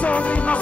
sobre nós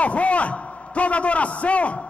louvor, toda adoração.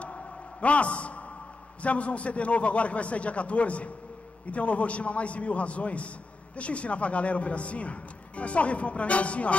Nós fizemos um CD novo agora que vai sair dia 14. E tem um louvor que chama Mais de Mil Razões. Deixa eu ensinar pra galera um pedacinho. Mas só o refrão pra mim assim, ó.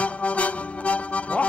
Ó.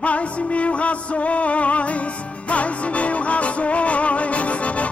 Mais de mil razões, mais de mil razões,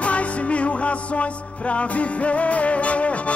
mais de mil razões pra viver.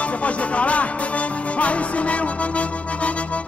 Você pode declarar? Mais de mil,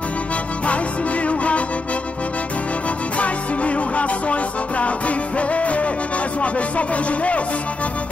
de mil razões pra viver. Mais uma vez, só povo de Deus.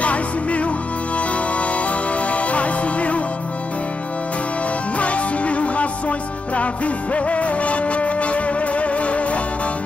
Mais de mil, mais de mil, mais de mil razões pra viver.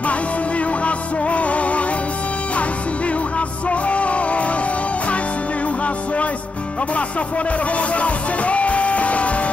Mais de mil razões, mais de mil razões, mais de mil razões. Vamos lá, sanfoneiro, vamos adorar o Senhor.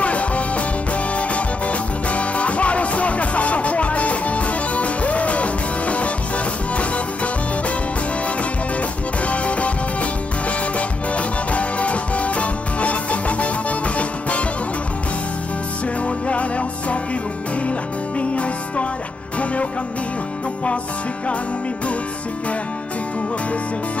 Meu caminho. Não posso ficar um minuto sequer sem tua presença.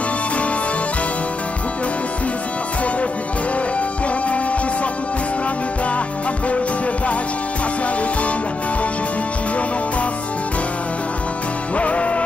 O que eu preciso para sobreviver. Quando em ti só tu tens pra me dar amor de verdade, paz e alegria. Longe de ti eu não posso ficar. Oh!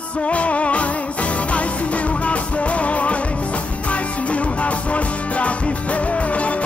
Razões, mais de mil razões, mais de mil razões pra viver.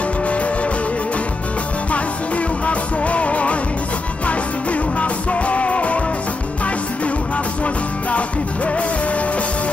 Mais de mil razões, mais de mil razões, mais de mil razões pra viver.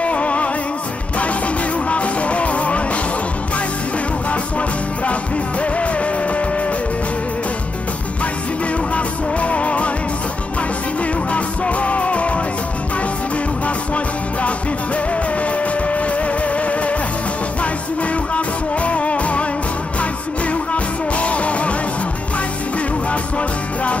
Mil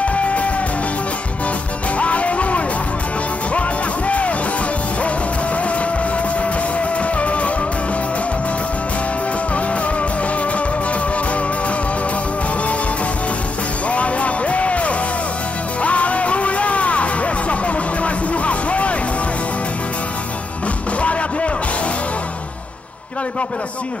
lembrar um pedacinho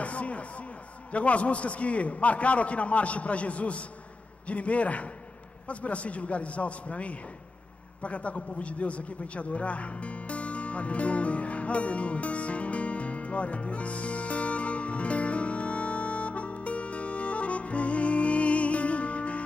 de algumas músicas que marcaram aqui na Marcha para Jesus de Limeira. Faz um pedacinho de lugares altos para mim, para cantar com o povo de Deus aqui, para a gente adorar. Aleluia, aleluia, Senhor. Glória a Deus.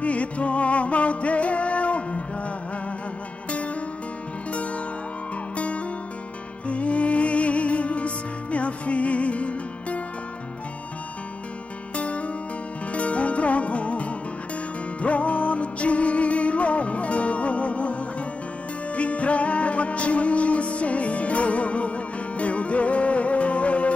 Vem e toma o teu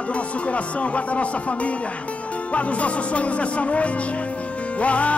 guarda o nosso coração, guarda a nossa família, guarda os nossos sonhos essa noite. Guarda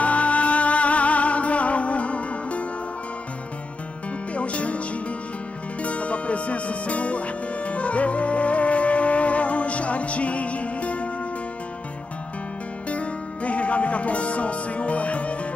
o teu jardim, a tua presença, Senhor, teu jardim. Vem regar-me com a tua unção, Senhor.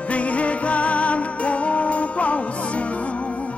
Vem regar-me com tua unção,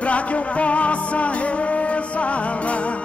para que eu possa exalar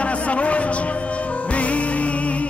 Entrega nessa noite, vem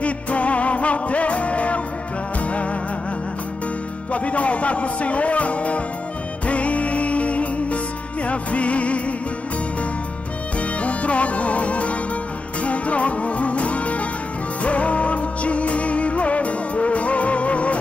e toma o teu lugar. Tua vida é um altar para o Senhor. Tens minha vida, um trono, um trono, um trono de louvor.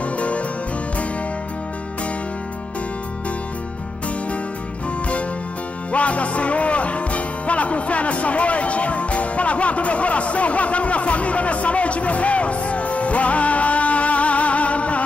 Guarda, Senhor, fala com fé nessa noite. Fala, guarda o meu coração, guarda a minha família nessa noite, meu Deus. Guarda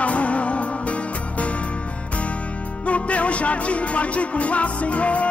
um no teu jardim particular, Senhor.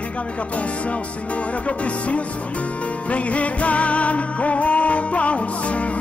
Regar-me com a tua unção, Senhor, é o que eu preciso. Vem regar-me com tua unção.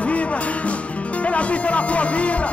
Vida, ele habita na tua vida,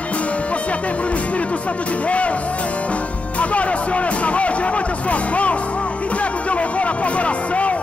você é templo do Espírito Santo de Deus, adore o Senhor nessa noite, levante as suas mãos, entrega o teu louvor, a tua adoração,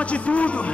acima de tudo.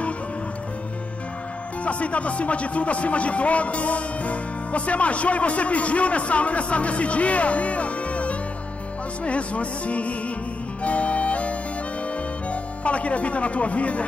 Está sentado acima de tudo, acima de todos. Você marchou e você pediu nessa, nessa, nesse dia. Mas mesmo assim, fala que Ele habita na tua vida.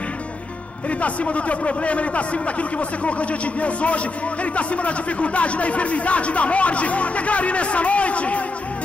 Ele está acima do teu problema, Ele está acima daquilo que você colocou diante de Deus hoje. Ele está acima da dificuldade, da enfermidade, da morte. Declare nessa noite: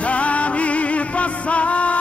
Dá-me passar.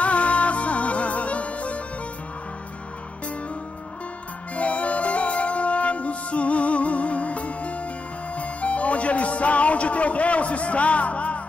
Deus está.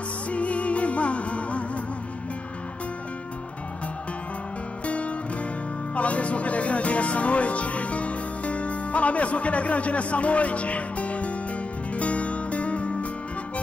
Acima. Fala mesmo que Ele é grande nessa noite. Fala mesmo que Ele é grande nessa noite.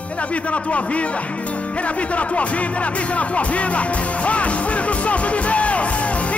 Ele habita na tua vida. Ele habita na tua vida. Ele habita na tua vida. Ah, Espírito Santo de Deus,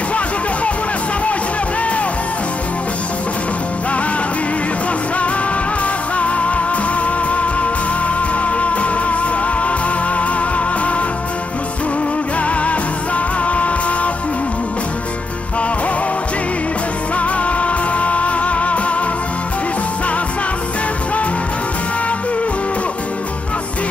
invade o teu povo nessa noite, meu Deus.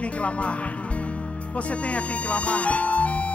Quem clamar. Você tem a quem clamar.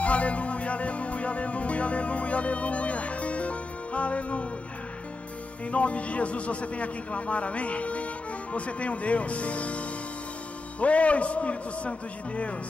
Aleluia, aleluia, aleluia, aleluia, aleluia. Aleluia. Em nome de Jesus, você tem a quem clamar, amém? Você tem um Deus. Ô Espírito Santo de Deus.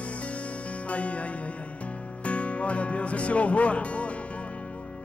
Aí, aí, aí, aí. Glória a Deus, esse louvor.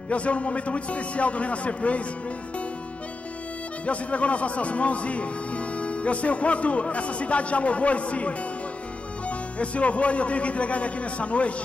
Deus é um momento muito especial do Renascer Praise. Deus entregou nas nossas mãos e eu sei o quanto essa cidade já louvou esse, esse louvor eu tenho que entregar ele aqui nessa noite.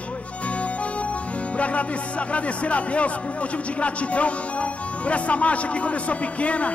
Por agradecer, agradecer a Deus por motivo de gratidão por essa marcha que começou pequena.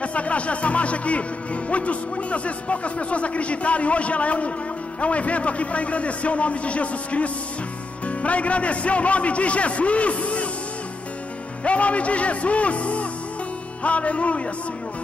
Essa, essa marcha que muitos, muitas vezes poucas pessoas acreditaram e hoje ela é um, é um evento aqui para engrandecer o nome de Jesus Cristo. Para engrandecer o nome de Jesus. É o nome de Jesus. Aleluia, Senhor.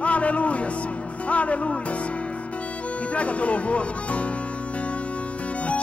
Aleluia, Senhor. Aleluia, Senhor. Entrega teu louvor.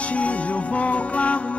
Ti eu vou clamar,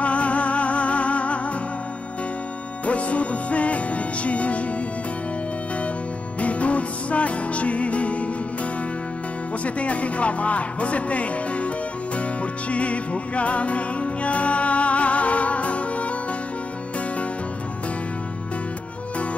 pois tudo vem de ti e tudo sai de ti. Você tem a quem clamar, você tem. Por ti vou caminhar.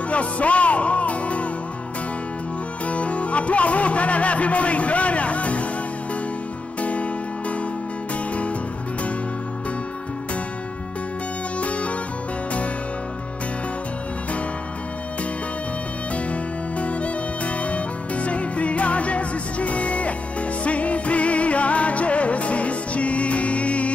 O teu sol, a tua luta é leve e momentânea.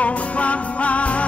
Noite. A ti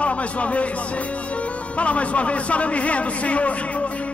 Fala mais uma vez. Fala mais uma vez. Fala, eu me rendo, Senhor.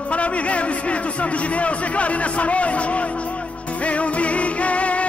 Fala, eu me rendo, Espírito Santo de Deus. Declare nessa noite. Eu me rendo.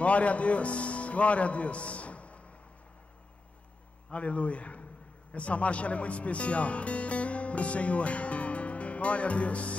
Glória a Deus, glória a Deus. Aleluia. Essa marcha é muito especial para o Senhor. Glória a Deus.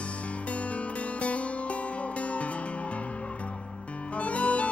Aleluia.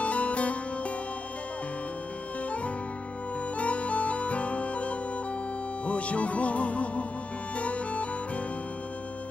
Hoje eu vou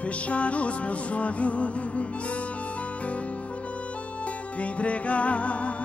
fechar os meus olhos e entregar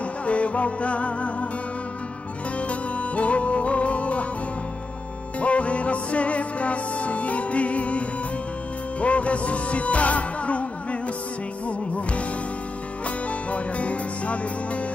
habitar teu altar. Oh, morrerá sempre a sentir, vou ressuscitar pro meu Senhor. Glória a Deus, aleluia.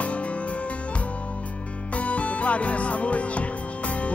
Declare nessa noite,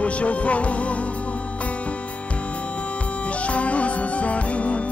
hoje eu vou fechar os meus olhos.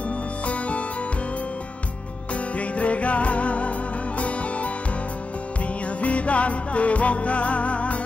para o teu altar.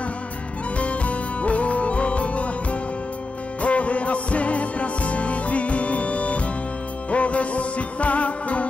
Oh, oh, oh renascer para servir, oh, ressuscitar para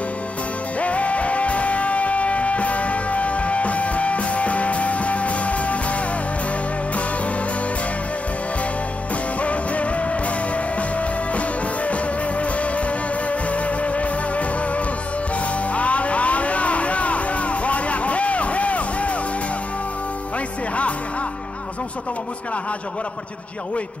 vamos soltar uma música na rádio agora a partir do dia 8.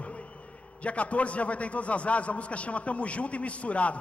Dia 14 já vai ter em todas as rádios. A música chama Tamo Junto e Misturado.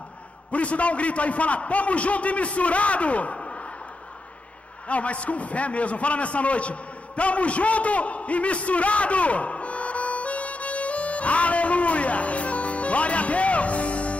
Por isso dá um grito aí, fala Tamo Junto e Misturado. Não, mas com fé mesmo. Fala nessa noite. Tamo junto e misturado. Aleluia. Glória a Deus.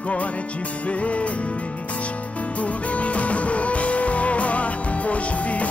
Agora é diferente. Tudo em mim mudou. Hoje livre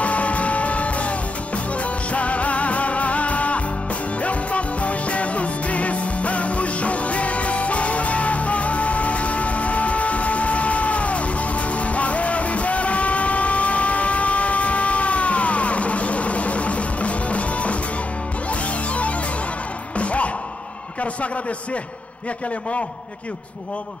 quero só agradecer. Vem aqui, alemão. Vem aqui, o Romulo.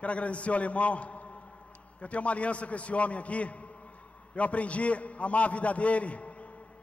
Quero agradecer o alemão. Eu tenho uma aliança com esse homem aqui. Eu aprendi a amar a vida dele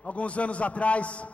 alguns anos atrás.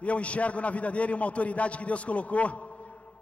E eu enxergo na vida dele uma autoridade que Deus colocou,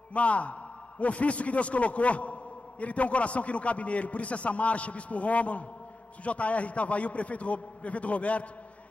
uma, um ofício que Deus colocou. Ele tem um coração que não cabe nele. Por isso essa marcha, Bispo Rômulo, o JR que estava aí, o prefeito, Ro- prefeito Roberto.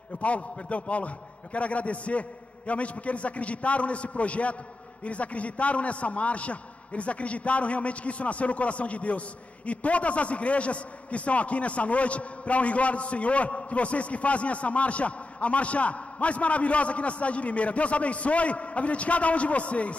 Eu, Paulo, perdão, Paulo, eu quero agradecer realmente porque eles acreditaram nesse projeto, eles acreditaram nessa marcha, eles acreditaram realmente que isso nasceu no coração de Deus. E todas as igrejas que estão aqui nessa noite, para honra e glória do Senhor, que vocês que fazem essa marcha, a marcha mais maravilhosa aqui na cidade de Limeira. Deus abençoe a vida de cada um de vocês.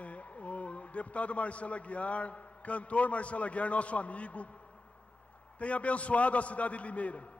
É, o deputado Marcelo Aguiar, cantor Marcelo Aguiar, nosso amigo, tem abençoado a cidade de Limeira.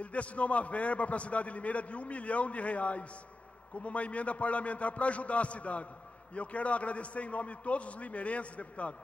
Ele destinou uma verba para a cidade de Limeira de um milhão de reais, como uma emenda parlamentar para ajudar a cidade. E eu quero agradecer em nome de todos os limeirenses, deputado,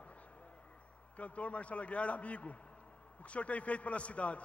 cantor Marcelo Aguiar, amigo, o que o senhor tem feito pela cidade.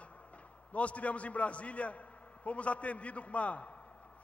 Nós estivemos em Brasília, fomos atendidos com uma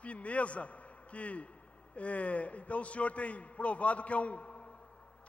fineza que, é, então o senhor tem provado que é um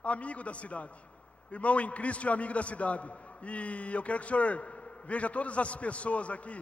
amigo da cidade, irmão em Cristo e amigo da cidade. E eu quero que o senhor veja todas as pessoas aqui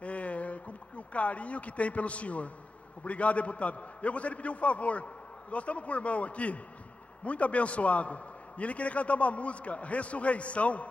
é, com o carinho que tem pelo senhor. Obrigado, deputado. Eu gostaria de pedir um favor. Nós estamos com o irmão aqui, muito abençoado. E ele queria cantar uma música, Ressurreição.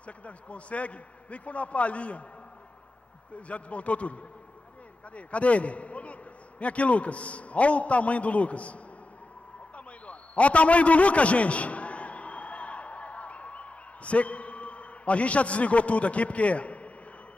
Você consegue? Nem que for uma palhinha. Já desmontou tudo? Cadê ele? Cadê ele? Cadê ele? Ô, Lucas. Vem aqui, Lucas. Olha o tamanho do Lucas. Olha o tamanho do, Olha o tamanho do Lucas, gente. Você... A gente já desligou tudo aqui, porque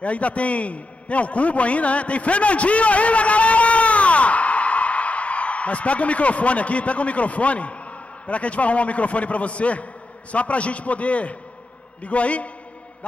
ainda tem. Tem o cubo ainda, né? Tem Fernandinho ainda, galera! Mas pega o microfone aqui, pega o microfone. Espera que a gente vai arrumar o microfone para você. Só para a gente poder. Ligou aí?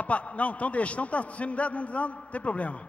Pra... Não, então deixa. Então tá, se não der, não, não, não tem problema.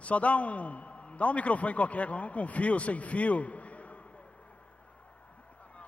Só dá um, dá um microfone qualquer, com fio, sem fio.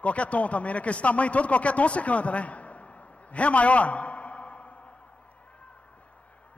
Qualquer tom também, né? Com esse tamanho todo, qualquer tom você canta, né? Ré maior.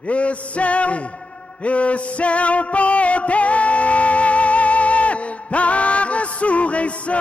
Esse é o, esse é o poder da ressurreição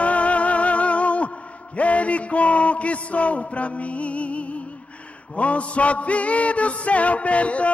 que Ele conquistou para mim. Com sua vida e o seu perdão,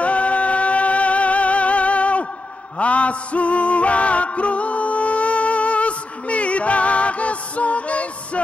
a sua cruz me dá ressurreição,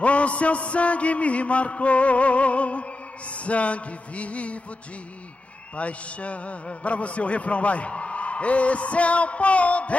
com seu sangue me marcou sangue vivo de paixão. Para você o refrão vai. Esse é o poder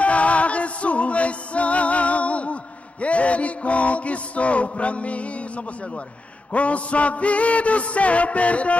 da ressurreição que Ele conquistou para mim. Só você agora. Com sua vida e o seu perdão,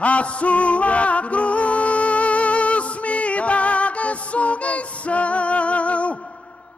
a sua cruz me dá ressurreição.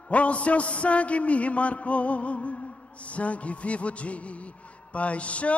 Com seu sangue me marcou sangue vivo de paixão.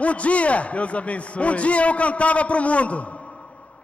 Um dia, Deus abençoe. Um dia eu cantava para o mundo,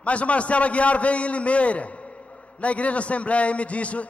mas o Marcelo Aguiar veio em Limeira, na igreja Assembleia, e me disse,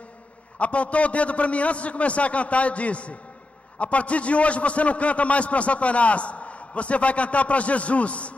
apontou o dedo para mim antes de começar a cantar e disse: A partir de hoje você não canta mais para Satanás, você vai cantar para Jesus.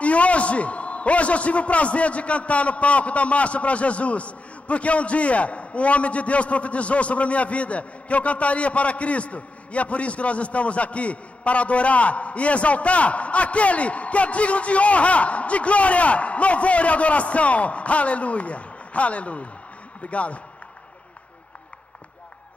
E hoje Hoje eu tive o prazer de cantar no palco da Marcha para Jesus, porque um dia um homem de Deus profetizou sobre a minha vida que eu cantaria para Cristo, e é por isso que nós estamos aqui para adorar e exaltar aquele que é digno de honra, de glória, louvor e adoração. Aleluia, aleluia. Obrigado.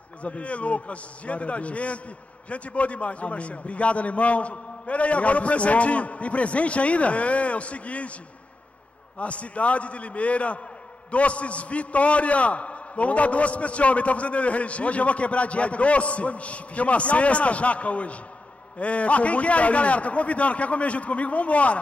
Deus abençoe. Lucas, gente da gente, gente boa demais, viu, Marcelo? Obrigado, alemão. Peraí, agora o presentinho. Tem presente ainda? É, é o seguinte a cidade de Limeira, Doces Vitória. Vamos oh. dar doce para esse homem, está fazendo regime. Hoje eu vou quebrar a dieta. Vai doce, tem uma cesta. jaca hoje. É, Ó, quem quer aí, galera? Tô convidando, quer comer junto comigo? Vamos embora.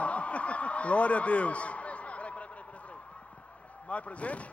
Glória a Deus. Peraí, peraí, peraí, peraí. Mais presente?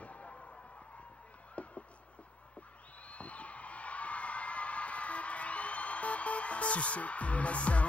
Se o seu coração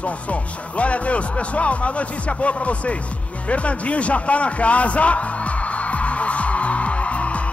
Som, som. Glória a Deus. Pessoal, uma notícia boa pra vocês. Fernandinho já tá na casa.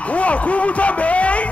O Alcubo também.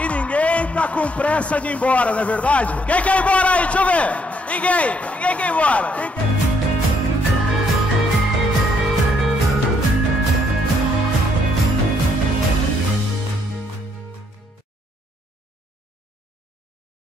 E ninguém tá com pressa de ir embora, não é verdade? Quem quer ir embora aí? Deixa eu ver. Ninguém. Ninguém quer ir embora. Quem quer